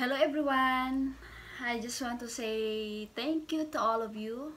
Hello everyone! I just want to say thank you to all of you,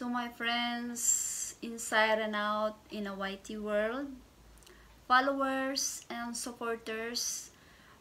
to my friends inside and out in a YT world, followers and supporters.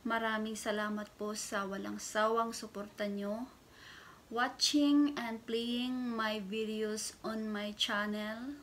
Maraming salamat po sa walang sawang suporta nyo, watching and playing my videos on my channel.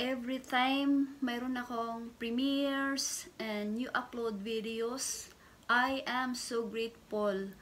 Every time mayroon akong premieres and new upload videos, I am so grateful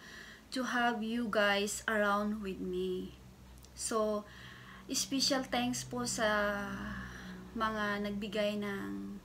to have you guys around with me. So, special thanks po sa mga nagbigay ng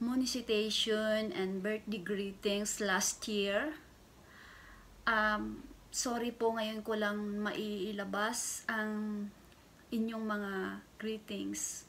monicitation and birthday greetings last year. Um, sorry po ngayon ko lang maiilabas ang inyong mga greetings.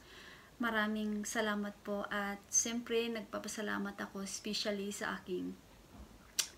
Maraming salamat po at siyempre nagpapasalamat ako especially sa aking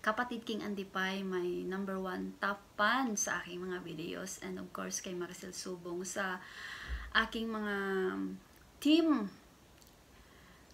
kapatid King Andy Pai, my number one top fan sa aking mga videos. And of course, kay Maricel Subong sa aking mga team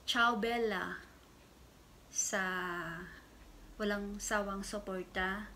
Ciao Bella sa walang sawang suporta.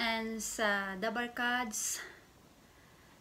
And sa The Barkads,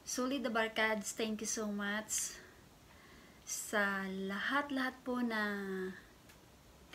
Solid The Barkads, thank you so much. Sa lahat-lahat po na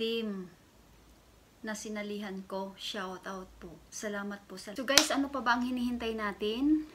team na sinalihan ko. Shout out po. Salamat po. So guys, ano pa ba ang hinihintay natin?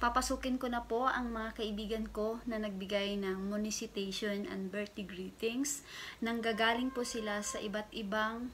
Papasukin ko na po ang mga kaibigan ko na nagbigay ng monicitation and birthday greetings. Nanggagaling po sila sa iba't ibang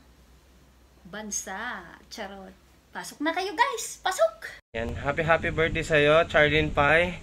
bansa. Charot. Pasok na kayo guys! Pasok! Yan. Happy happy birthday sa'yo, Charlene Pai.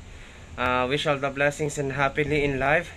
Uh, wish all the blessings and happily in life.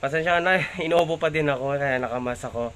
Pasensya na, inuubo pa din ako kaya nakamas ako.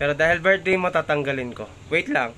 Pero dahil birthday mo, tatanggalin ko. Wait lang.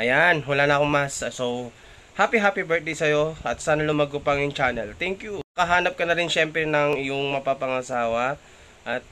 Ayan, wala na akong mas. So, happy happy birthday sa'yo at sana lumago pang yung channel. Thank you. Kahanap ka na rin syempre ng iyong mapapangasawa. At,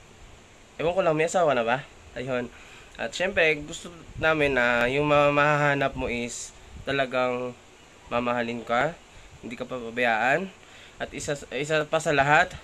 ewan ko lang, may asawa na ba? Ayun. At syempre, gusto namin na yung mahahanap mo is talagang mamahalin ka. Hindi ka papabayaan. At isa, isa pa sa lahat,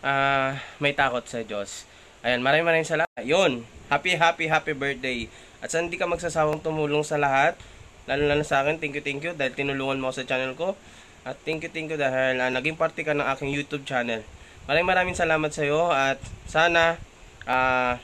uh, may takot sa Diyos. Ayan, maraming maraming salamat. Yun, happy, happy, happy birthday. At sa hindi ka magsasawang tumulong sa lahat, lalo na sa akin, thank you, thank you, dahil tinulungan mo sa channel ko. At thank you, thank you, dahil uh, naging parte ka ng aking YouTube channel. Maraming maraming salamat sa iyo at sana uh,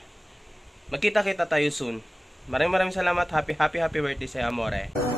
magkita-kita tayo soon. Maraming maraming salamat. Happy, happy, happy birthday sa Amore.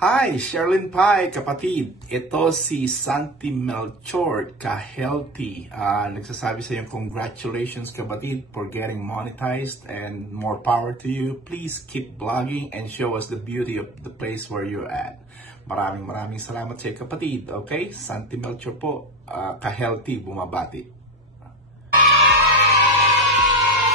Hi, Sherlyn Pai, kapatid. Ito si Santi Melchor, ka-healthy. Uh, nagsasabi sa iyo, congratulations kapatid for getting monetized and more power to you. Please keep blogging and show us the beauty of the place where you're at. Maraming maraming salamat sa iyo kapatid. Okay? Santi Melchor po, uh, ka-healthy, bumabati.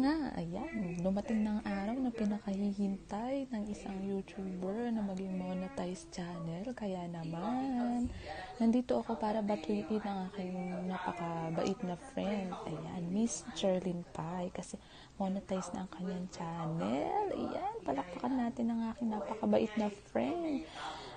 Nga, ayan, dumating ng araw na pinakahihintay ng isang YouTuber na maging monetized channel. Kaya naman, nandito ako para batuin ang aking napakabait na friend. Ayan, Miss Cherlyn Pai. Kasi monetize na ang kanyang channel. Ayan, palakpakan natin ang aking napakabait na friend.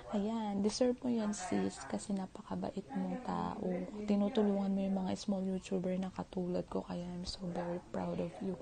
Ayan, deserve mo yan sis kasi napakabait mong tao. Tinutulungan mo yung mga small YouTuber na katulad ko kaya I'm so very proud of you.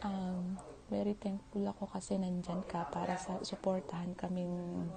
Um, very thankful ako kasi nandyan ka para sa suportahan kaming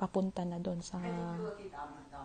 papunta na doon sa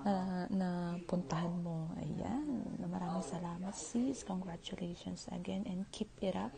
na, na puntahan mo. Ayan, maraming salamat sis. Congratulations again and keep it up.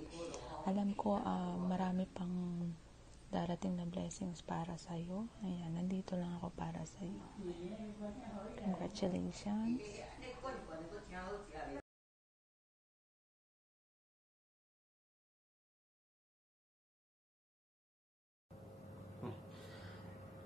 Alam ko uh, marami pang darating na blessings para sa iyo. Ayan, nandito lang ako para sa iyo. Congratulations.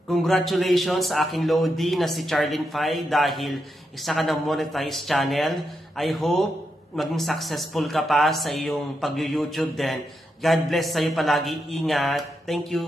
Congratulations sa aking Lodi na si Charlene Fay dahil isa ka ng monetized channel. I hope maging successful ka pa sa iyong pag-YouTube din God bless sa'yo palagi. Ingat. Thank you.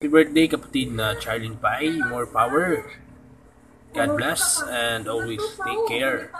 Happy birthday kapatid na Charlene Pai. More power. God bless and always take care.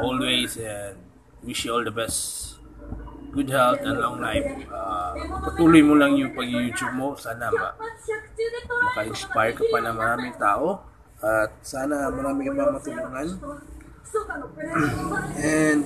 Always and wish you all the best. Good health and long life. Uh, tuloy mo lang yung pag-YouTube mo. Sana ma maka-inspire ka pa ng maraming tao. At sana marami ka pa matulungan. And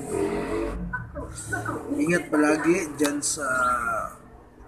ingat palagi dyan sa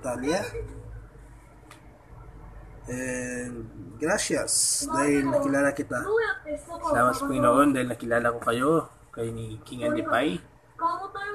Italia. And gracias dahil nakilala kita. Salamat sa Panginoon dahil nakilala ko kayo kay ni King Andy Pai.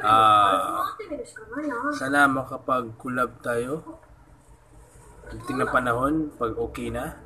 Ah, sana makapag-collab tayo. Pagdating ng panahon, pag okay na.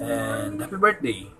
And happy birthday.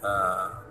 Ah,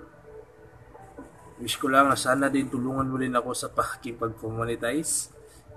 wish ko lang na sana din tulungan mo rin ako sa pakikipag-monetize.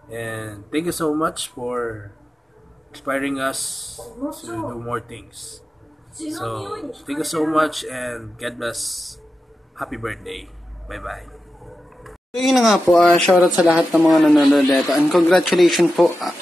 And thank you so much for inspiring us to do more things. So, thank you so much and God bless. Happy birthday. Bye-bye. So yun nga po, uh, shoutout sa lahat ng mga nanonood dito. And congratulations po ah,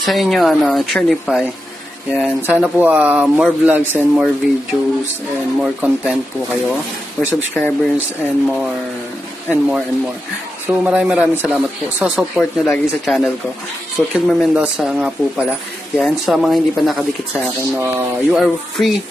sa inyo, ano, Cherny Pie. Yan, sana po ah, more vlogs and more videos and more content po kayo. More subscribers and more and more and more. So maraming maraming salamat po sa support nyo lagi sa channel ko. So Kilmer Mendoza nga po pala. Yan, sa mga hindi pa nakadikit sa akin, uh, you are free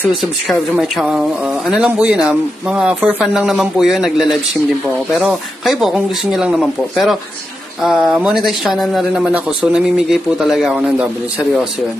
to subscribe to my channel. Uh, ano lang po yun ah, mga for fun lang naman po yun, nagla-live stream din po ako. Pero kayo po, kung gusto niyo lang naman po. Pero uh, monetize channel na rin naman ako, so namimigay po talaga ako ng W. Seryoso yun.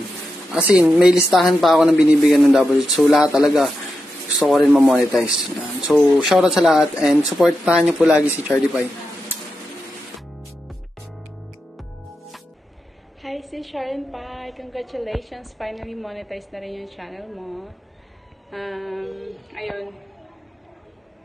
As in, may listahan pa ako ng binibigyan ng W. So lahat talaga gusto ko rin ma-monetize. So, shoutout sa lahat and supportahan niyo po lagi si Charlie Pie. Hi, si Sharon Pai. Congratulations. Finally monetize na rin yung channel mo. Um, ayun.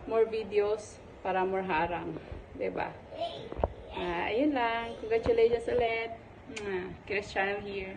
More videos para more harang. ba? Ah, ayun lang. Congratulations ulit. Uh, Chris Channel here.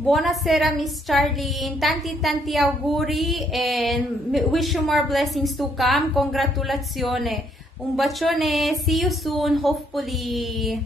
Buonasera, Miss Charlene. Tanti tanti auguri and wish you more blessings to come. Congratulazione. Un bacione. See you soon, hopefully.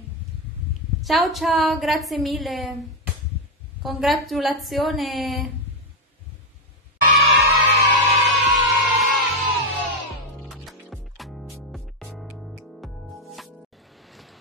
Ciao ciao, grazie mille. Congratulazione.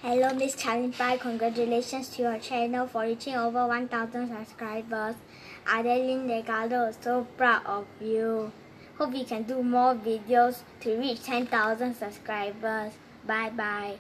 Hello, Miss Challenge Pie. Congratulations to your channel for reaching over 1,000 subscribers. Adeline Delgado is so proud of you. Hope you can do more videos to reach 10,000 subscribers. Bye bye.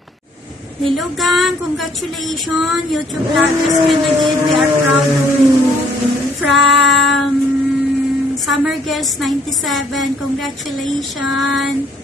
Hello gang, congratulations! YouTube vloggers din. We are proud of you. From Summer Girls 97, congratulations!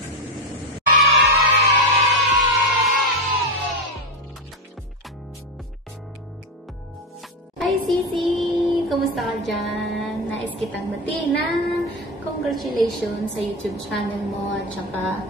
Kumusta ka dyan? Nais kitang batiin na congratulations sa YouTube channel mo at saka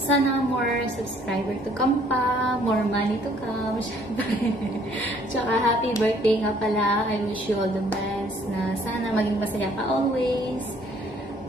sana more subscriber to come pa, more money to come, syempre. Tsaka happy birthday nga pala. I wish you all the best na sana maging masaya ka always.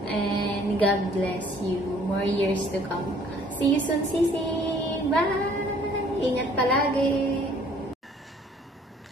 And God bless you. More years to come. See you soon, Sisi! Bye! Ingat palagi!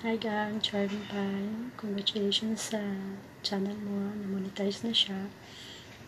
Hi gang, Charlie Pie. Congratulations sa channel mo na monetize na siya.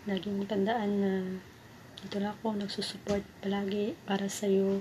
Laging tandaan na dito lang ako nagsusupport palagi para sa'yo.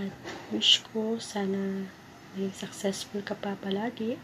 At wish ko sana maging successful ka pa palagi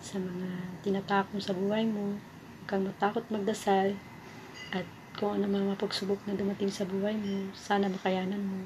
sa mga tinatakong sa buhay mo. Huwag kang matakot magdasal at kung ano mga mapagsubok na dumating sa buhay mo, sana makayanan mo.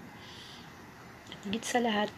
At higit sa lahat,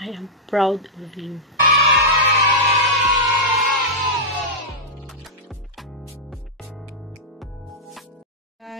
I am proud of you.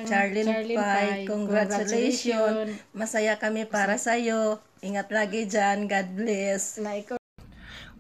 Charlene, Charlene Pai, congratulations. Masaya kami para sa iyo. Ingat lagi dyan. God bless.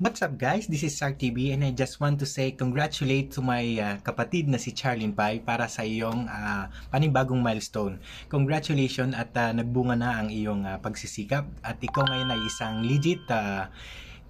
What's up guys? This is Sark TV and I just want to say congratulate to my uh, kapatid na si Charlene Pai para sa iyong uh, panibagong milestone. Congratulations at uh, nagbunga na ang iyong uh, pagsisikap at ikaw ngayon ay isang legit uh,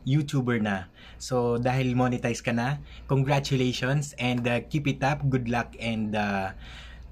YouTuber na. So dahil monetize ka na, congratulations and uh, keep it up. Good luck and uh,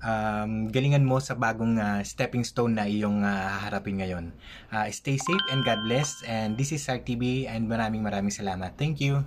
um, galingan mo sa bagong uh, stepping stone na iyong uh, haharapin ngayon. Uh, stay safe and God bless. And this is Sark TV and maraming maraming salamat. Thank you.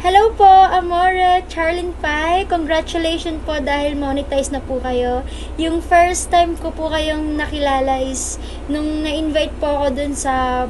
Hello po, Amore, Charlene Pai. Congratulations po dahil monetize na po kayo. Yung first time ko po kayong nakilala is nung na-invite po ako dun sa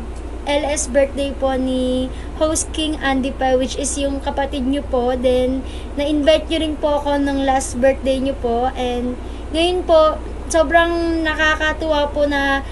LS birthday po ni host King Andy Pai which is yung kapatid nyo po. Then, na-invite nyo rin po ako ng last birthday nyo po. And ngayon po, sobrang nakakatuwa po na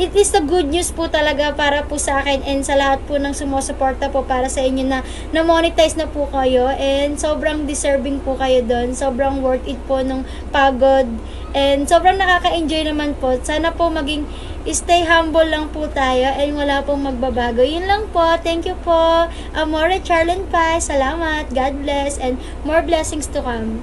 it is the good news po talaga para po sa akin and sa lahat po ng sumusuporta po para sa inyo na na-monetize na po kayo and sobrang deserving po kayo doon. Sobrang worth it po nung pagod and sobrang nakaka-enjoy naman po. Sana po maging stay humble lang po tayo and wala pong magbabago. Yun lang po. Thank you po. Amore Charlene Pai. Salamat. God bless and more blessings to come.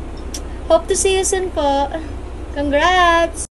Hope to see you soon po. Congrats!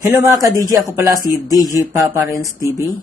Hello mga ka-DJ, ako pala si DJ Papa Renz TV.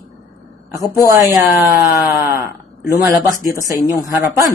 Ako po ay uh, lumalabas dito sa inyong harapan.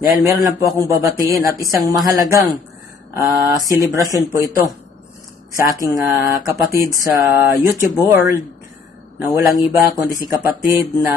Dahil meron lang po akong babatiin at isang mahalagang uh, celebration po ito sa aking uh, kapatid sa YouTube world na walang iba kundi si kapatid na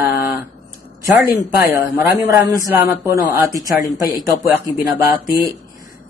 Charlene Pay. Maraming maraming salamat po no, Ate Charlene Pay. Ikaw po aking binabati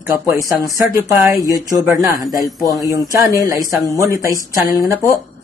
ikaw po isang certified YouTuber na dahil po ang iyong channel ay isang monetized channel na po.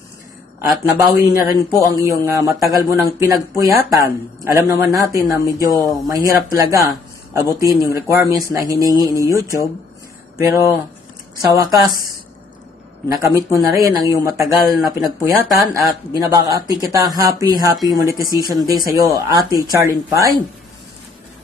At nabawi na rin po ang iyong uh, matagal mo ng pinagpuyatan. Alam naman natin na medyo mahirap talaga abutin yung requirements na hiningi ni YouTube. Pero sa wakas, nakamit mo na rin ang iyong matagal na pinagpuyatan at binabakati kita happy happy monetization day sa iyo, Ate Charlene Pine.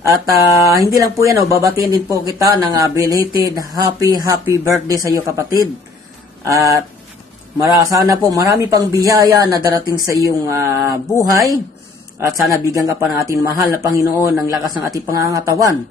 At uh, hindi lang po yan, oh, babatiin din po kita ng uh, belated happy happy birthday sa iyo kapatid. At mara, sana po marami pang biyaya na darating sa iyong uh, buhay. At sana bigyan ka pa ng ating mahal na Panginoon ng lakas ng ating pangangatawan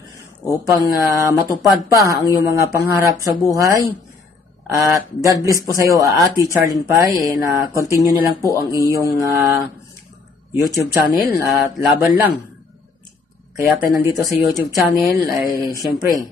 upang uh, matupad pa ang iyong mga pangarap sa buhay. At God bless po sa iyo, uh, Ate Charlene Pai. And uh, continue nilang po ang iyong uh, YouTube channel at laban lang kaya tayo nandito sa YouTube channel ay syempre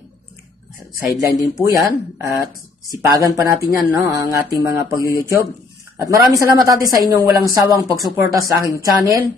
sideline din po yan at sipagan pa natin yan no, ang ating mga pag-YouTube. At maraming salamat natin sa inyong walang sawang pagsuporta sa aking channel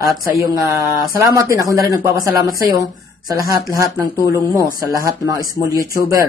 at sa iyong uh, salamat din ako na rin nagpapasalamat sa iyo sa lahat-lahat ng tulong mo sa lahat ng mga small YouTuber.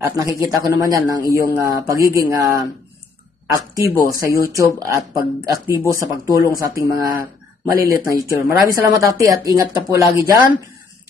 At nakikita ko naman yan ng iyong uh, pagiging uh, aktibo sa YouTube at pag-aktibo sa pagtulong sa ating mga malilit na YouTuber. Maraming salamat ate at ingat ka po lagi dyan.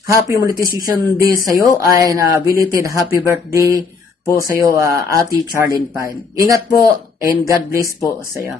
Happy monetization day sa iyo and uh, belated happy birthday po sa iyo uh, ate Charlene Pine. Ingat po and God bless po sa iyo.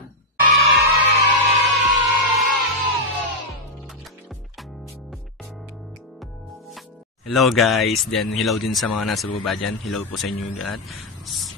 Hello guys, then hello din sa mga nasa baba dyan. Hello po sa inyo lahat.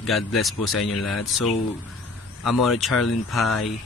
God bless po sa inyo lahat. So, Amor Charlene Pie,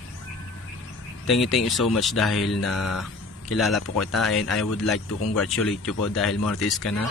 thank you, thank you so much dahil na kilala po kita and I would like to congratulate you po dahil monetize ka na.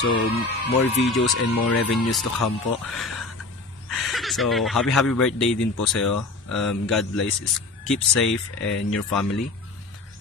So, more videos and more revenues to come po. so, happy happy birthday din po sa'yo. Um, God bless. Keep safe and your family.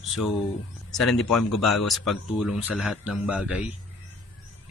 So, sana hindi po kami gubago sa pagtulong sa lahat ng bagay.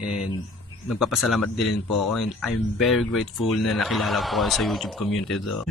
And, nagpapasalamat din po ako and I'm very grateful na nakilala po kayo sa YouTube community to.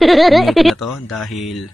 community na to dahil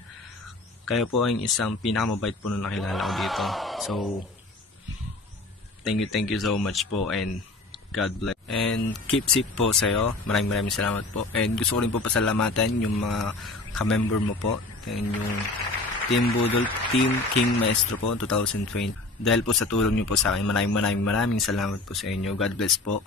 kayo po ang isang pinakamabait po na nakilala ko dito. So, thank you, thank you so much po and God bless. And keep safe po sa'yo. Maraming maraming salamat po. And gusto ko rin po pasalamatan yung mga ka-member mo po. And yung Team Budol, Team King Maestro po 2020. Dahil po sa tulong niyo po sa akin, maraming maraming maraming salamat po sa inyo. God bless po.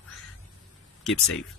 Keep safe.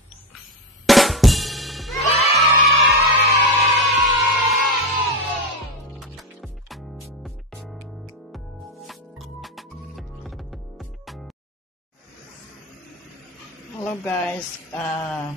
Guys, uh,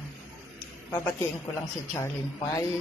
babatiin ko lang si Charlene Pai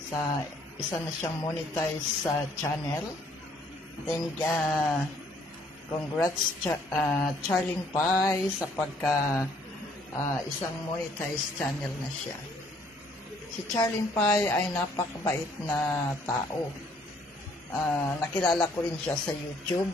sa isa na siyang monetize sa channel. Thank uh, congrats Char uh, Charlene Pai sa pagka uh, isang monetized channel na siya. Si Charlene Pai ay napakabait na tao. Uh, nakilala ko rin siya sa YouTube.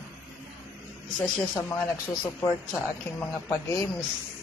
Isa siya sa mga nagsusupport sa aking mga pag-games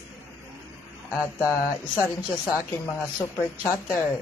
at uh, isa rin siya sa aking mga super chatter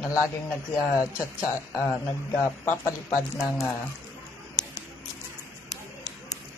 na laging nag, uh, chat, chat, uh, nagpapalipad ng uh,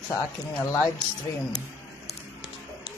sa aking uh, live stream.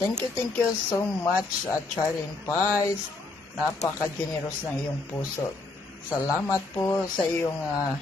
Thank you, thank you so much, uh, Charlene Pies. Napaka-generous ng iyong puso. Salamat po sa iyong uh,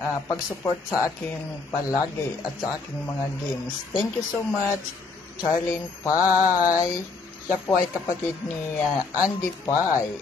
uh, pag-support sa akin palagi at sa aking mga games. Thank you so much, Charlene Pie. Siya po ay kapatid ni uh, Andy Pie.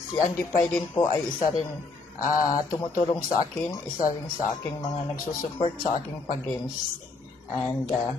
Si Andy Pie din po ay isa rin uh, tumutulong sa akin, isa rin sa aking mga nagsusupport sa aking pag-games. And uh,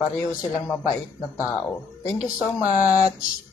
pareho silang mabait na tao. Thank you so much.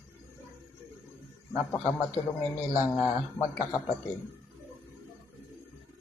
Napakamatulungin nilang uh, magkakapatid.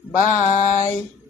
Bye!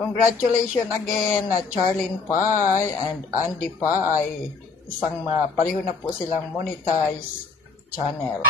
Congratulations again na uh, Charlene Pai and Andy Pai. Isang uh, pareho na po silang monetize channel.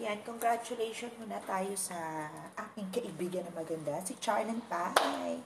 Yan, congratulations muna tayo sa aking kaibigan na maganda, si Charlene Pai.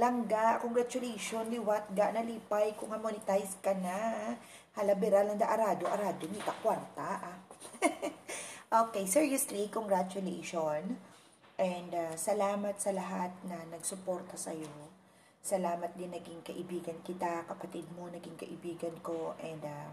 Langga, congratulations, liwat ga nalipay kung monetize ka na. Halabira lang da arado, arado, ni kwarta. Ah. okay, seriously, congratulations. And uh, salamat sa lahat na nagsuporta sa iyo. Salamat din naging kaibigan kita, kapatid mo, naging kaibigan ko. And uh,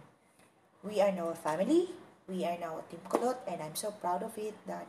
we are now a family we are now Team Kulot and I'm so proud of it that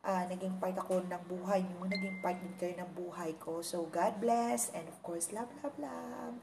uh, naging part ako ng buhay niyo, naging part din kayo ng buhay ko. So, God bless and of course, love, love, love.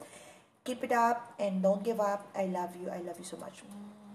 Keep it up and don't give up. I love you. I love you so much.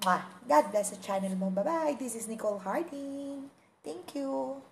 Mwah. God bless the channel mo. Bye-bye. This is Nicole Harding. Thank you.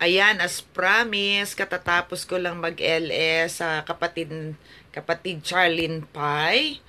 Ayan, as promise, katatapos ko lang mag-LS sa kapatid, kapatid Charlene Pai.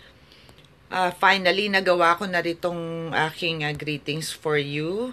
Uh, finally, nagawa ko na ritong aking uh, greetings for you.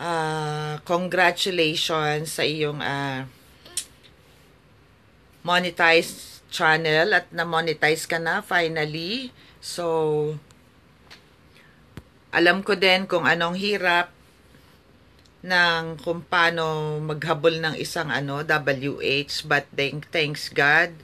Uh, congratulations sa iyong uh, monetized channel at na-monetize ka na finally. So, alam ko din kung anong hirap ng kung paano maghabol ng isang ano WH but thank, thanks God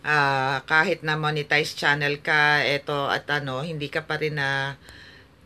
uh, kahit na monetize channel ka eto at ano hindi ka pa rin na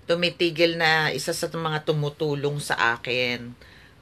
tumitigil na isa sa mga tumutulong sa akin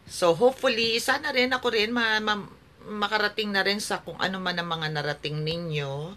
so hopefully sana rin ako rin ma, ma, makarating na rin sa kung ano man ang mga narating ninyo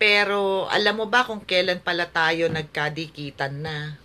pero alam mo ba kung kailan pala tayo nagkadikitan na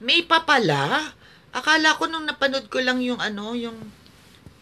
may pa pala Akala ko nung napanood ko lang yung ano, yung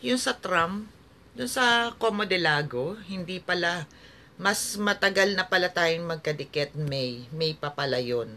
yung sa tram, dun sa Como de Lago, hindi pala mas matagal na pala tayong magkadikit May. May pa pala yun.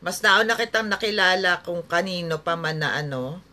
Mas nauna kitang nakilala kung kanino pa man na ano.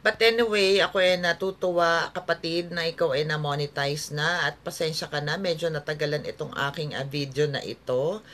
But anyway, ako ay natutuwa kapatid na ikaw ay na-monetize na at pasensya ka na, medyo natagalan itong aking uh, video na ito.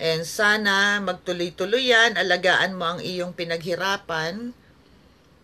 And sana magtuloy-tuloy yan, alagaan mo ang iyong pinaghirapan.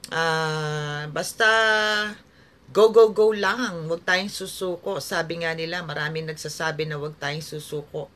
Uh, basta go, go, go lang. Huwag tayong susuko. Sabi nga nila, maraming nagsasabi na huwag tayong susuko.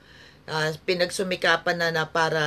Uh, pinagsumikapan na na para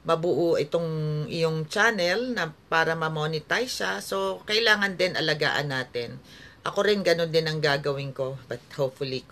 mabuo itong iyong channel na para ma-monetize siya. So, kailangan din alagaan natin. Ako rin ganun din ang gagawin ko. But hopefully,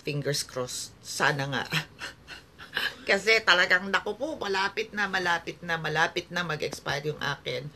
fingers crossed. Sana nga. Kasi talagang naku po, malapit na, malapit na, malapit na mag-expire yung akin.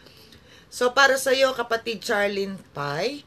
So, para sa iyo, kapatid Charlene Pai,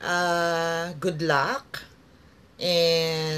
uh, good luck. And,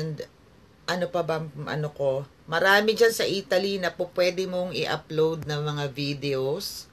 ano pa ba, ano ko, marami dyan sa Italy na po pwede mong i-upload ng mga videos.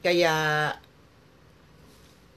Kaya,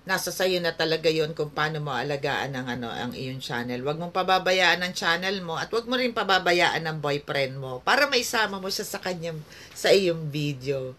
nasa sayo na talaga yon kung paano mo alagaan ang ano ang iyong channel. Huwag mong pababayaan ang channel mo at huwag mo rin pababayaan ang boyfriend mo para maisama mo siya sa kanyang sa iyong video.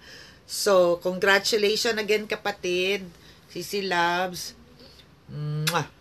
So, congratulations again kapatid. Sisi Loves. Mwah.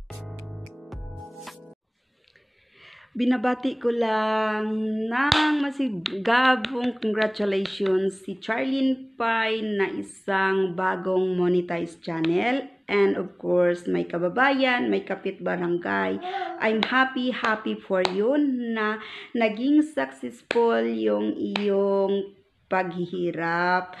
Binabati ko lang ng masigabong congratulations si Charlene Pai na isang bagong monetized channel. And of course, may kababayan, may kapit barangay. I'm happy, happy for you na naging successful yung iyong paghihirap,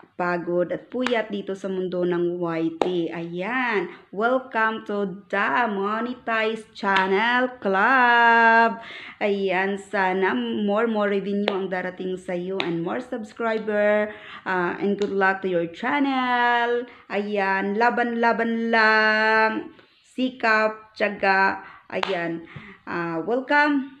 pagod at puyat dito sa mundo ng YT. Ayan, welcome to the Monetized Channel Club. Ayan, sana more more revenue ang darating sa iyo and more subscriber. Uh, and good luck to your channel. Ayan, laban-laban lang. Sikap, tiyaga. Ayan, uh, welcome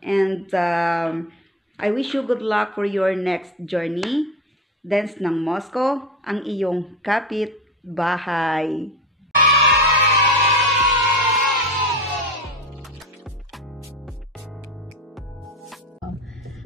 and um, I wish you good luck for your next journey. Dance ng Moscow, ang iyong kapit bahay.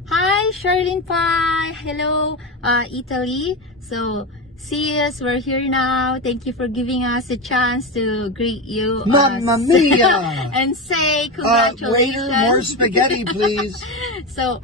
Hi, Charlene Pie. Hello, uh, Italy. So, sis, we're here now. Thank you for giving us a chance to greet you. uh, Mamma mia! and say Uh, congratulations. waiter, more spaghetti, please. so,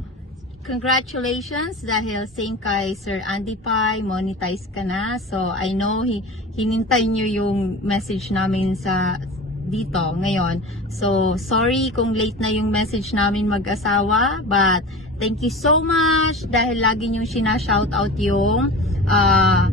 congratulations dahil same kay Sir Andy Pai, monetize ka na. So, I know hi hinintay nyo yung message namin sa dito ngayon. So, sorry kung late na yung message namin mag-asawa, but thank you so much dahil lagi nyo sinashout out yung uh,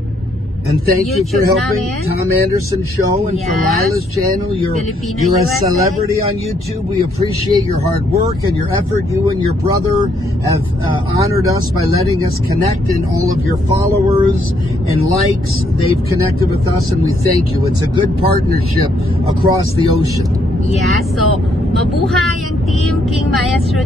And thank you for helping namin. Tom Anderson show and for Lila's channel. You're you're a USA. celebrity on YouTube. We appreciate your hard work and your effort. You and your brother have uh, honored us by letting us connect and all of your followers and likes. They've connected with us and we thank you. It's a good partnership across the ocean. Yeah, so mabuhay ang team King Maestro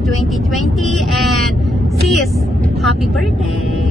2020 and sis, happy birthday!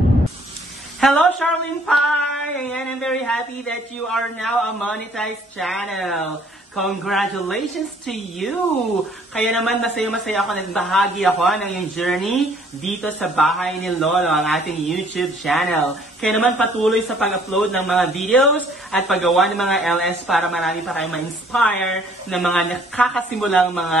Hello, Charlene Pie! Ayan, I'm very happy that you are now a monetized channel. Congratulations to you! Kaya naman masaya-masaya ako nagbahagi ako ng iyong journey dito sa bahay ni Lolo, ang ating YouTube channel. Kaya naman patuloy sa pag-upload ng mga videos at paggawa ng mga LS para marami pa kayong ma-inspire ng mga nakakasimulang mga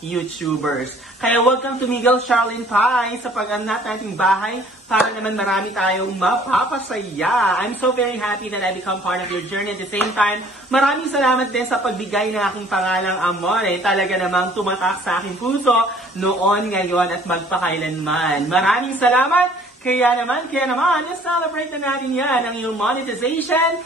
YouTubers. Kaya huwag kang tumigil, Charlene Pie, sa pag-anat nating bahay para naman marami tayong mapapasaya. I'm so very happy that I become part of your journey. At the same time, maraming salamat din sa pagbigay ng aking pangalang Amore. Talaga namang tumatak sa aking puso noon, ngayon at magpakailanman. Maraming salamat! Kaya naman, kaya naman, let's celebrate na natin yan, ang iyong monetization,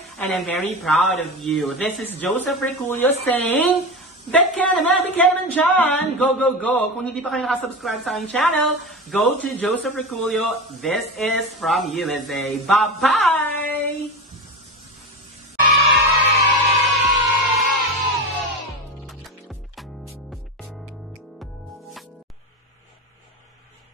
and I'm very proud of you. This is Joseph Reculio saying, Naman, bet ka naman dyan! Go, go, go! Kung hindi pa kayo nakasubscribe sa aking channel, go to Joseph Reculio. This is from USA. Bye-bye!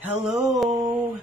Hello!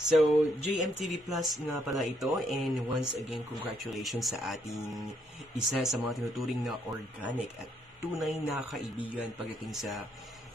So, JMTV Plus nga pala ito and once again, congratulations sa ating isa sa mga tinuturing na organic at tunay na kaibigan pagdating sa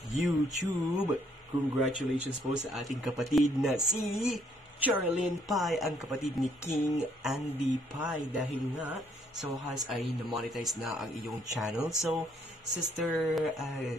YouTube. Congratulations po sa ating kapatid na si Charlene Pai, ang kapatid ni King Andy Pai dahil nga sa wakas ay na-monetize na ang iyong channel. So, Sister uh,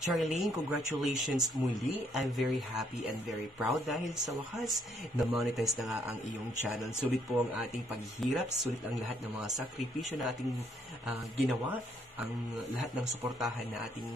Charlene, congratulations muli. I'm very happy and very proud dahil sa wakas, na-monetize na nga ang iyong channel. Sulit po ang ating paghihirap, sulit ang lahat ng mga sakripisyo na ating ah, ginawa, ang lahat ng suportahan na ating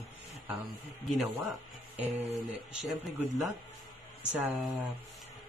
um, ginawa. And syempre, good luck sa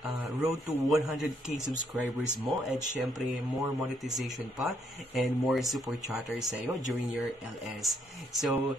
uh, road to 100k subscribers mo at syempre more monetization pa and more super chatters sa'yo during your LS. So,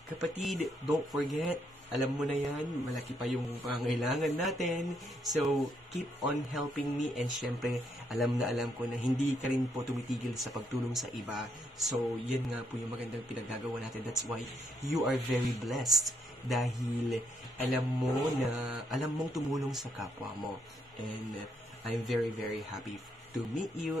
kapatid, don't forget, alam mo na yan, malaki pa yung pangailangan natin. So, keep on helping me and syempre, alam na alam ko na hindi ka rin po tumitigil sa pagtulong sa iba. So, yan nga po yung magandang pinagagawa natin. That's why you are very blessed dahil alam mo na alam mong tumulong sa kapwa mo. And I'm very, very happy to meet you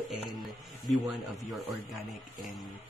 and be one of your organic and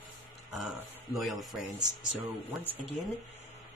uh, loyal friends. So, once again,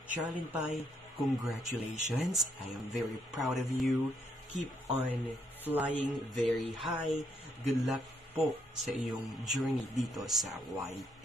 Charlene Pai, congratulations. I am very proud of you. Keep on flying very high. Good luck po sa iyong journey dito sa YT.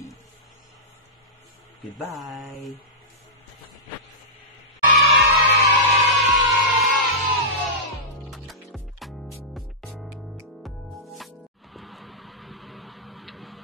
Goodbye!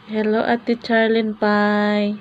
Hello, Ate Charlene Pai.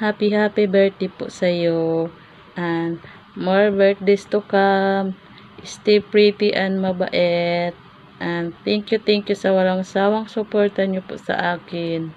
Happy, happy birthday po sa iyo. And more birthdays to come. Stay pretty and mabait. And thank you, thank you sa walang sawang suporta niyo po sa akin.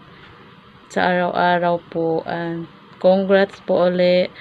Sa araw-araw po. And congrats po uli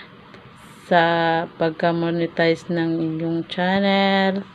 sa pagka-monetize ng inyong channel.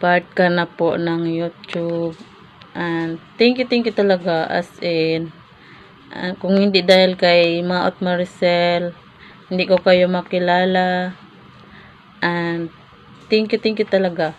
Part ka na po ng YouTube. And thank you, thank you talaga as in and kung hindi dahil kay Maot Maricel hindi ko kayo makilala. And thank you, thank you talaga.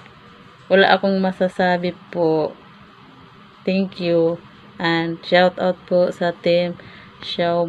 Wala akong masasabi po. Thank you. And shout out po sa team Show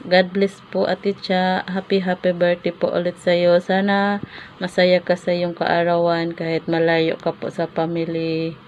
God bless po Ate Cha. Happy happy birthday po ulit sa iyo sana masaya ka sa iyong kaarawan kahit malayo ka po sa family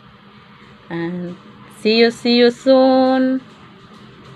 And see you, see you soon.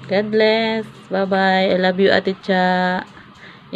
God bless. Bye-bye. I love you, Ate Cha.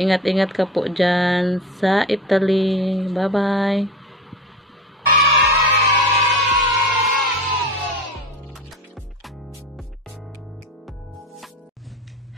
Ingat-ingat ka po dyan sa Italy. Bye-bye.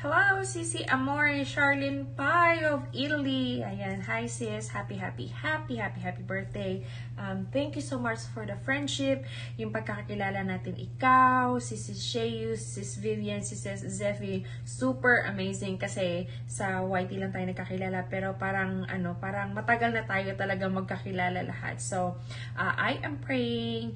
Hello, Sisi Amore, Charlene Pai of Italy. Ayan, hi sis. Happy, happy, happy, happy, happy birthday. Um, thank you so much for the friendship. Yung pagkakakilala natin ikaw, si Sis Sheus, Sis Vivian, si Sis Zeffy. Super amazing kasi sa YT lang tayo nagkakilala pero parang ano, parang matagal na tayo talaga magkakilala lahat. So, uh, I am praying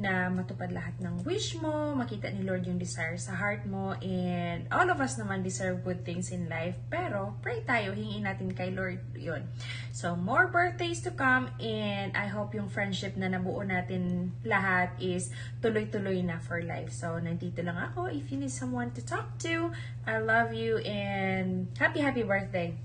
na matupad lahat ng wish mo, makita ni Lord yung desire sa heart mo and all of us naman deserve good things in life. Pero, pray tayo, hingin natin kay Lord yun. So, more birthdays to come and I hope yung friendship na nabuo natin lahat is tuloy-tuloy na for life. So, nandito lang ako. If you need someone to talk to, I love you and happy, happy birthday.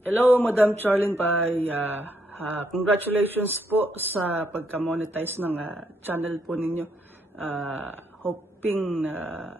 Hello, Madam Charlene Pai. Uh, uh, congratulations po sa pagka-monetize ng uh, channel po ninyo. Uh, hoping na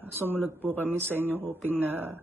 sumunod po kami sa inyo. Hoping na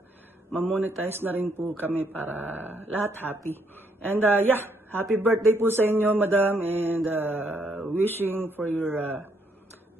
ma-monetize na rin po kami para lahat happy. And uh, yeah, happy birthday po sa inyo, Madam. And uh, wishing for your uh,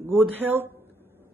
good health.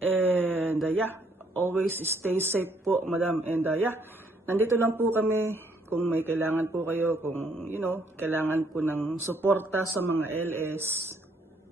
And uh, yeah, always stay safe po, Madam. And uh, yeah, nandito lang po kami kung may kailangan po kayo, kung, you know, kailangan po ng suporta sa mga LS,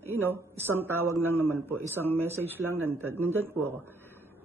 you know, isang tawag lang naman po, isang message lang, nandyan, nandyan po ako.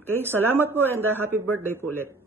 Okay, salamat po and uh, happy birthday po ulit.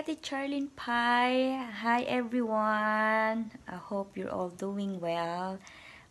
Ate Charlene Pai. Hi, everyone. I hope you're all doing well.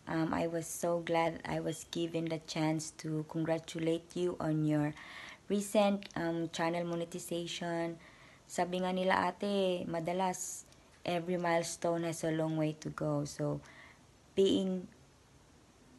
Um, I was so glad I was given the chance to congratulate you on your recent um, channel monetization. Sabi nga nila ate, madalas every milestone has a long way to go. So, being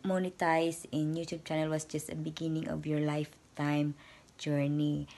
monetized in YouTube channel was just a beginning of your lifetime journey.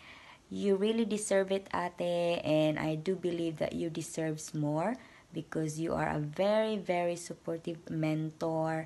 You really deserve it, ate, and I do believe that you deserves more because you are a very, very supportive mentor,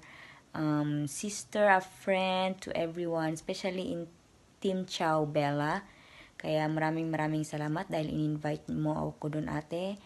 um, sister, a friend to everyone, especially in Team Chow Bella. Kaya maraming maraming salamat dahil in-invite mo ako doon ate.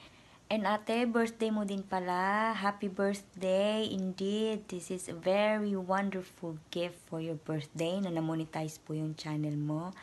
And ate, birthday mo din pala. Happy birthday. Indeed, this is a very wonderful gift for your birthday na na-monetize po yung channel mo.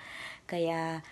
Kaya,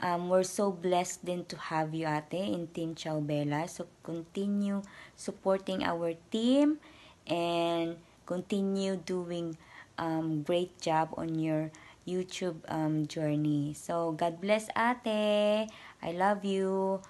um, we're so blessed din to have you ate in Team Chow Bella. So, continue supporting our team and continue doing um, great job on your YouTube um, journey. So, God bless ate. I love you.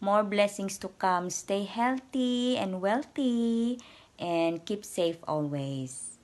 More blessings to come. Stay healthy and wealthy and keep safe always.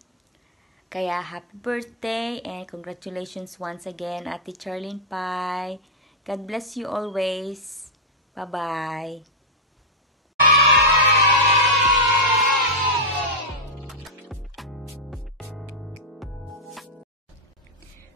Kaya happy birthday and congratulations once again Ate Charlene Pai. God bless you always. Bye-bye.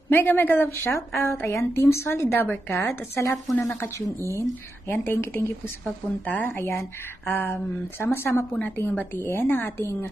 Mega mega love shout out. Ayan, Team Solid Dabarkat. At sa lahat po na nakatune in. Ayan, thank you, thank you po sa pagpunta. Ayan, um, sama-sama po natin yung batiin ng ating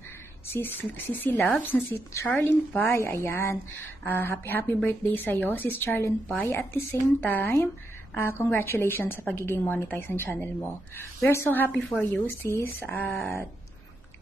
sis, sisi loves na si Charlene Pai. Ayan, uh, happy happy birthday sa'yo, sis Charlene Pai. At the same time, uh, congratulations sa pagiging monetize ng channel mo. We are so happy for you, sis. At uh,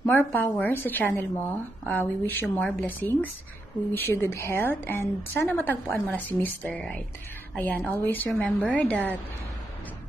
more power sa channel mo. Uh, we wish you more blessings. We wish you good health and sana matagpuan mo na si Mr. Right. Ayan, always remember that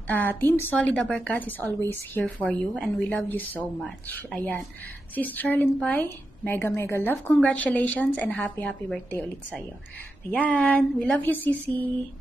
uh, Team Solid Abarkat is always here for you and we love you so much. Ayan, Sis Charlene Pai, mega mega love, congratulations and happy happy birthday ulit sa'yo. Ayan, we love you Sisi.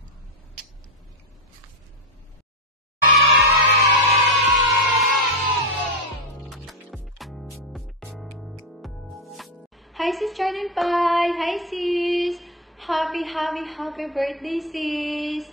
Hi, Sis Jordan Pai! Hi, sis! Happy, happy, happy birthday, sis!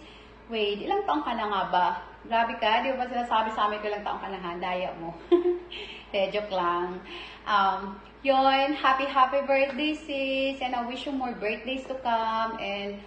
Wait, ilang taong ka na nga ba? Grabe ka, di ba sinasabi sa amin ko ilang taong ka na? Daya mo. eh, joke lang. Um, yon happy, happy birthday, sis! And I wish you more birthdays to come. And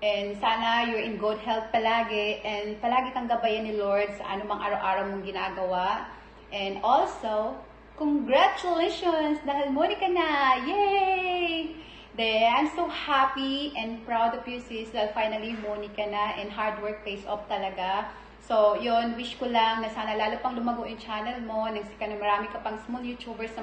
And sana you're in good health palagi. And palagi kang gabayan ni Lord sa anumang araw-araw mong ginagawa. And also, Congratulations! Dahil Monica na! Yay! Then, I'm so happy and proud of you, sis, dahil finally Monica na and hard work pays off talaga. So, yon wish ko lang na sana lalo pang lumago yung channel mo, nang sika na marami ka pang small YouTubers na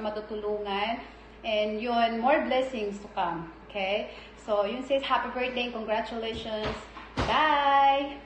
matutulungan. And yun, more blessings to come. Okay? So, yun sis, happy birthday congratulations. Bye!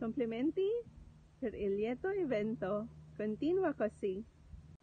Complimenti per il lieto evento. Continua così.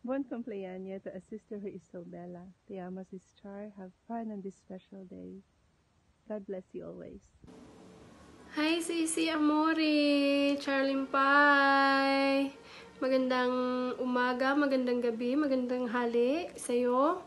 Buon compleanno to a sister who is so bella. Te amo, sister. Have fun on this special day. God bless you always. Hi, Sisi Amore! Charlene Pai! Magandang umaga, magandang gabi, magandang hali sa'yo.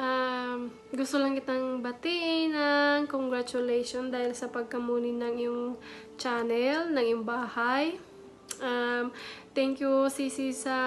Um, gusto lang kitang batiin ng congratulations dahil sa pagkamuni ng iyong channel, ng iyong bahay. Um, thank you, Sisi, sa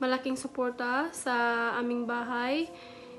malaking suporta sa aming bahay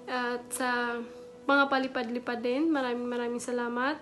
at sa mga palipad-lipad din. Maraming maraming salamat.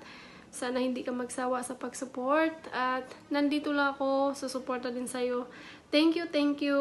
Sana hindi ka magsawa sa pag-support at nandito lang ako, susuporta din sa'yo. Thank you, thank you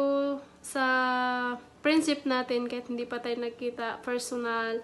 sa friendship natin kahit hindi pa tayo nagkita personal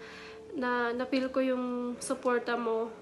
na napil ko yung suporta mo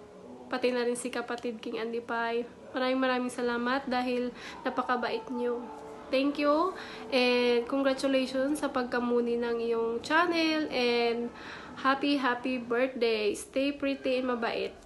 pati na rin si kapatid King Andy Pai. Maraming maraming salamat dahil napakabait nyo. Thank you and congratulations sa pagkamuni ng iyong channel and happy happy birthday. Stay pretty and mabait.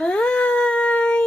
Hi!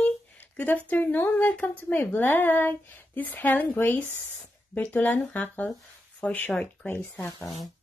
Good afternoon. Welcome to my vlog. This is Helen Grace Bertolano Hackle for short Grace Hackle.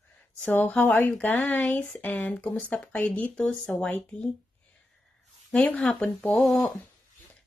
So, how are you guys? And kumusta po kayo dito sa YT? Ngayong hapon po,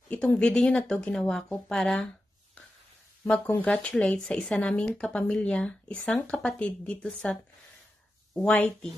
itong video na to ginawa ko para mag-congratulate sa isa naming kapamilya, isang kapatid dito sa YT,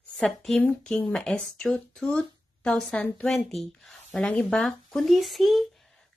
sa Team King Maestro 2 2020. Walang iba kundi si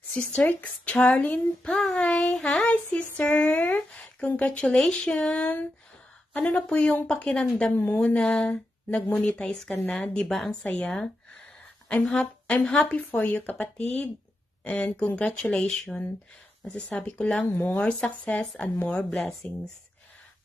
Sister Charlene Pai. Hi, sister! Congratulations! Ano na po yung pakiramdam mo na nag-monetize ka na? Di ba ang saya? I'm, hap I'm happy for you, kapatid. And congratulations. Masasabi ko lang, more success and more blessings.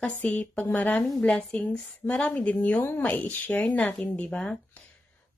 Kasi pag maraming blessings, marami din yung mai-share natin, di ba?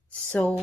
So,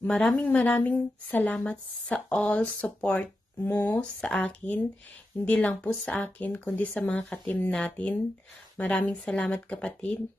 maraming maraming salamat sa all support mo sa akin. Hindi lang po sa akin, kundi sa mga katim natin. Maraming salamat kapatid.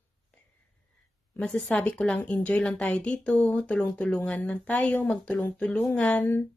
Masasabi ko lang, enjoy lang tayo dito. Tulong-tulungan lang tayo, magtulong-tulungan.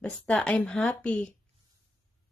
Basta I'm happy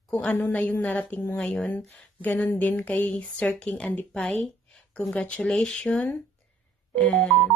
kung ano na yung narating mo ngayon. Ganon din kay Sir King Andipay. Congratulations. And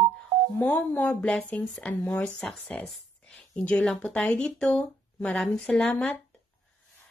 more, more blessings and more success. Enjoy lang po tayo dito. Maraming salamat.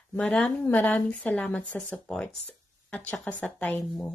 Maraming maraming salamat sa supports at saka sa time mo.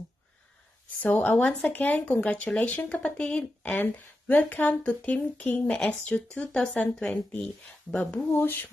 So, uh, once again, congratulations kapatid and Welcome to Team King Maestro 2020. Babush!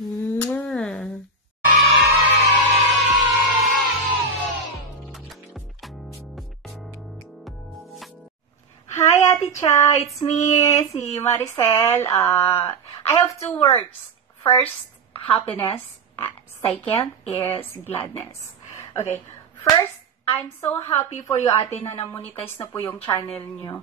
Hi, Ate Cha! It's me, si Maricel. Uh, I have two words. First, happiness. Second is gladness. Okay. First, I'm so happy for you, ate, na na-monetize na po yung channel nyo.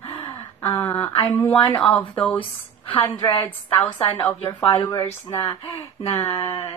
Uh, I'm one of those hundreds, thousand of your followers na na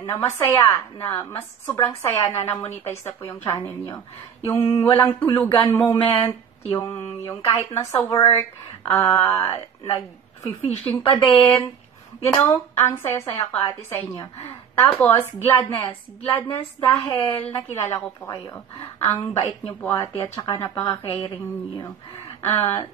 na masaya, na mas sobrang saya na na-monetize na po yung channel nyo. Yung walang tulugan moment, yung yung kahit nasa work, uh, nag-fishing pa din. You know, ang saya-saya ko ate sa inyo. Tapos, gladness. Gladness dahil nakilala ko po kayo. Ang bait niyo po ate at saka napaka-caring niyo. Uh,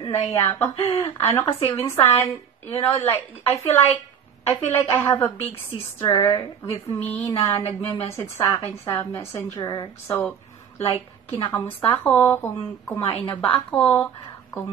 naiya ko. Ano kasi minsan, you know, like, I feel like I feel like I have a big sister with me na nagme-message sa akin sa messenger. So, like, kinakamusta ko, kung kumain na ba ako, kung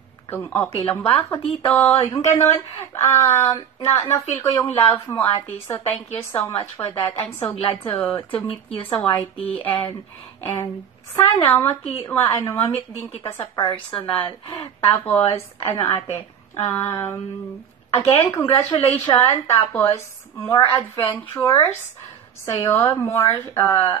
kung okay lang ba ako dito, yung ganun, um, na, na-feel ko yung love mo, ate. So, thank you so much for that. I'm so glad to, to meet you sa YT and, and sana maki, ma, ano, ma-meet din kita sa personal. Tapos, ano, ate, um, again, congratulations. Tapos, more adventures sa'yo, more, uh,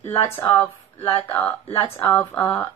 lots of, lot, uh, lots of, uh,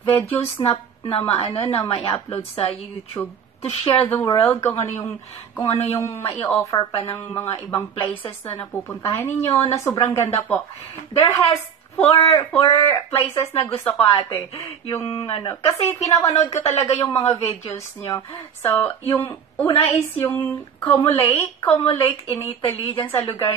videos na na maano na mai-upload sa YouTube to share the world kung ano yung kung ano yung mai-offer pa ng mga ibang places na napupuntahan ninyo na sobrang ganda po. There has four four places na gusto ko ate. Yung ano, kasi pinapanood ko talaga yung mga videos nyo. So, yung una is yung Como Lake, Como Lake in Italy, dyan sa lugar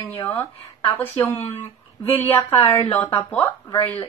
nyo. Tapos yung Villa Carlota po,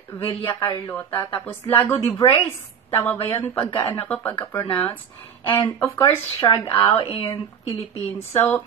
Villa Carlota. Tapos Lago de Brace, Tama ba yun pagka, ano ko, pagka-pronounce? And, of course, Siargao in Philippines. So,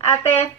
ate,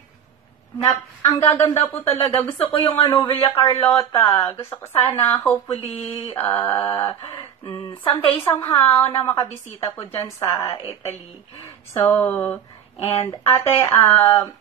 na, ang gaganda po talaga. Gusto ko yung ano, Villa Carlota. Gusto ko sana, hopefully, uh, someday, somehow, na makabisita po dyan sa Italy. So, and ate, um,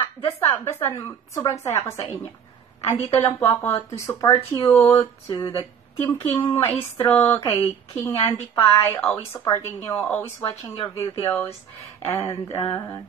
uh, basta, basta, sobrang saya ko sa inyo. Andito lang po ako to support you, to the Team King Maestro, kay King Andy Pai, always supporting you, always watching your videos, and uh,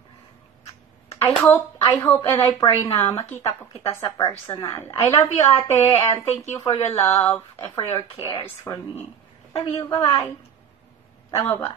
I hope, I hope and I pray na makita po kita sa personal. I love you, ate, and thank you for your love and for your cares for me. Love you, bye-bye. Tama ba?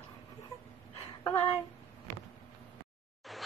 bye-bye.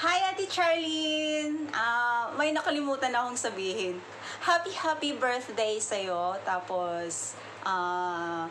Hi, Ate Charlene! Uh, may nakalimutan akong sabihin. Happy, happy birthday sa'yo. Tapos, uh,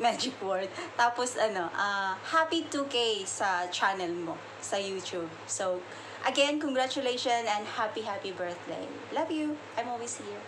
magic word. Tapos, ano, uh, happy 2K sa channel mo, sa YouTube. So, again, congratulations and happy, happy birthday. Love you. I'm always here.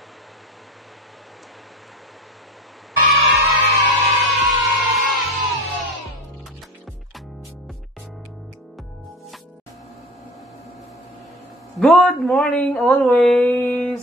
Good morning always!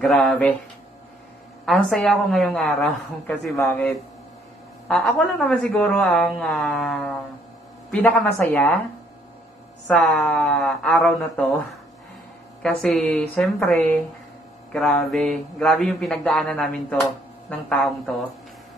Grabe. Ang saya ko ngayong araw kasi bakit? Uh, ako lang naman siguro ang uh, pinakamasaya sa araw na to. Kasi syempre, grabe, grabe yung pinagdaanan namin to ng taong to.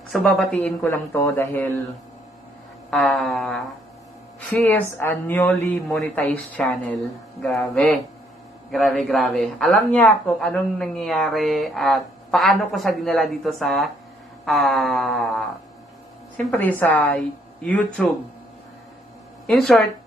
So babatiin ko lang to dahil uh, she is a newly monetized channel. Grabe. Grabe, grabe. Alam niya kung anong nangyayari at paano ko siya dinala dito sa uh, siyempre sa YouTube. In short,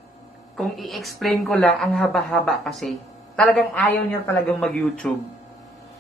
kung i-explain ko lang, ang haba-haba kasi. Talagang ayaw niya talagang mag-YouTube.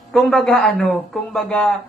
Kung baga ano, kung baga,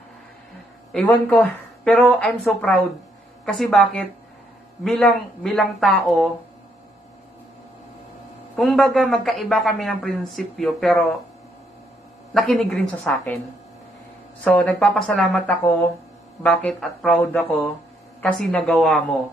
ewan ko, pero I'm so proud. Kasi bakit? Bilang, bilang tao, kung baga magkaiba kami ng prinsipyo, pero nakinig rin siya sa akin. So, nagpapasalamat ako, bakit at proud ako, kasi nagawa mo.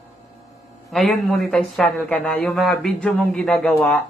Ngayon, monetize channel ka na. Yung mga video mong ginagawa,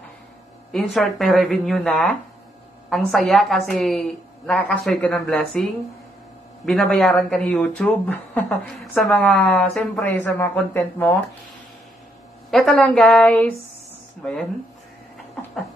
in short, may revenue na. Ang saya kasi nakaka-share ka ng blessing. binabayaran ka ni YouTube sa mga, siyempre, sa mga content mo. Ito lang guys. Ba yan?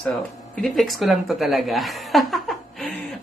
so, piniflex ko lang to talaga.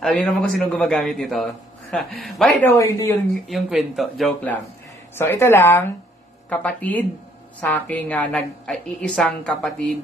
Alam naman kung sino gumagamit nito. By the way, hindi yung, yung kwento. Joke lang. So, ito lang, kapatid sa aking uh, nag, uh, iisang kapatid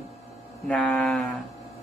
na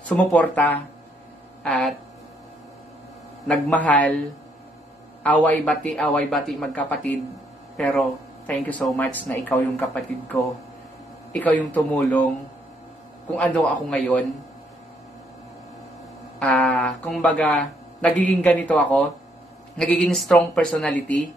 sumuporta at nagmahal, away bati, away bati magkapatid. Pero, thank you so much na ikaw yung kapatid ko. Ikaw yung tumulong. Kung ano ako ngayon. Ah, uh, kung baga, nagiging ganito ako, nagiging strong personality,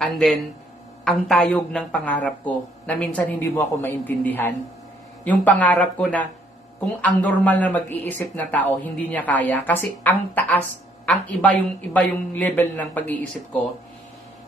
and then, ang tayog ng pangarap ko, na minsan hindi mo ako maintindihan. Yung pangarap ko na, kung ang normal na mag-iisip na tao, hindi niya kaya, kasi ang taas, ang iba yung, iba yung level ng pag-iisip ko.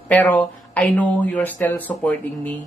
Pero, I know you're still supporting me.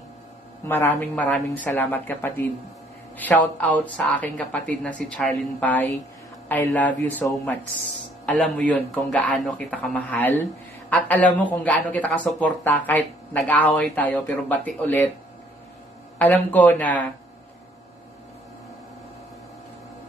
Maraming maraming salamat kapatid. Shout out sa aking kapatid na si Charlene Pai. I love you so much alam mo yun kung gaano kita kamahal at alam mo kung gaano kita kasuporta kahit nag-aaway tayo pero bati ulit. Alam ko na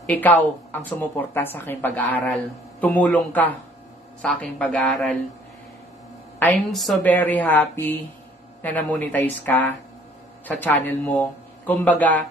ikaw ang sumuporta sa aking pag-aaral. Tumulong ka sa aking pag-aaral. I'm so very happy na namonetize ka sa channel mo. Kumbaga,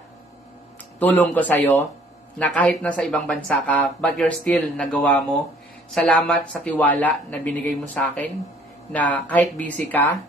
tulong ko sa'yo na kahit nasa ibang bansa ka, but you're still nagawa mo Salamat sa tiwala na binigay mo sa akin na kahit busy ka,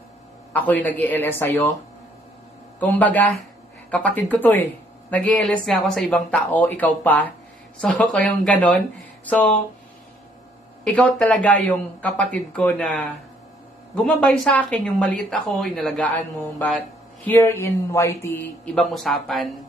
ako yung nag-i-LS sa'yo. Kumbaga, kapatid ko to eh. Nag-i-LS nga ako sa ibang tao, ikaw pa. So, kayong ganon. So, ikaw talaga yung kapatid ko na gumabay sa akin yung maliit ako, inalagaan mo. But here in YT, ibang usapan.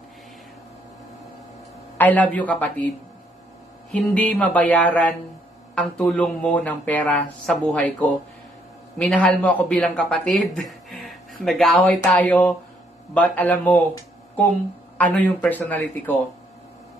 I love you kapatid. Hindi mabayaran ang tulong mo ng pera sa buhay ko. Minahal mo ako bilang kapatid. Nag-aaway tayo. But alam mo kung ano yung personality ko.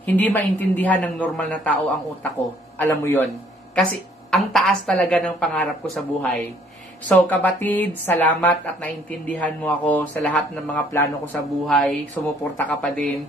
Hindi maintindihan ng normal na tao ang utak ko. Alam mo yon Kasi ang taas talaga ng pangarap ko sa buhay. So, kapatid, salamat at naintindihan mo ako sa lahat ng mga plano ko sa buhay. Sumuporta ka pa din.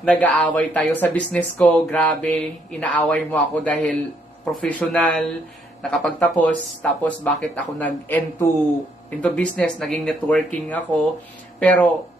Nag-aaway tayo sa business ko. Grabe, inaaway mo ako dahil professional, nakapagtapos, tapos bakit ako nag into into business, naging networking ako. Pero,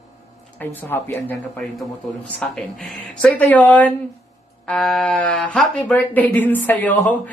I'm so happy andyan ka pa rin tumutulong sa akin. So, ito yon uh, Happy birthday din sa'yo.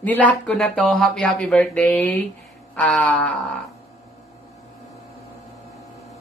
Nilahat ko na to. Happy, happy birthday. Uh,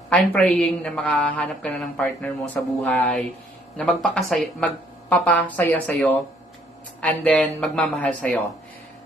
I'm praying na makahanap ka na ng partner mo sa buhay, na magpakasaya, magpapasaya sa'yo, and then magmamahal sa'yo.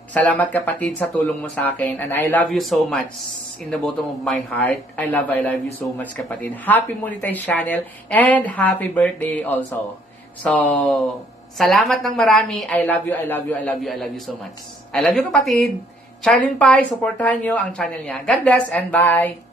Salamat kapatid sa tulong mo sa akin and I love you so much in the bottom of my heart. I love, I love you so much kapatid. Happy Monetize Channel and happy birthday also. So, salamat ng marami. I love you, I love you, I love you, I love you so much. I love you kapatid. Charlene Pai, supportahan nyo ang channel niya. God bless and bye!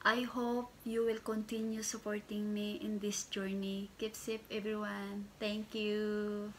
I hope you will continue supporting me in this journey. Keep safe everyone. Thank you.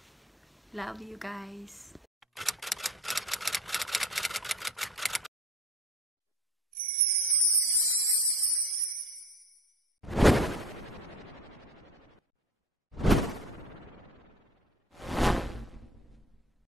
Love you guys.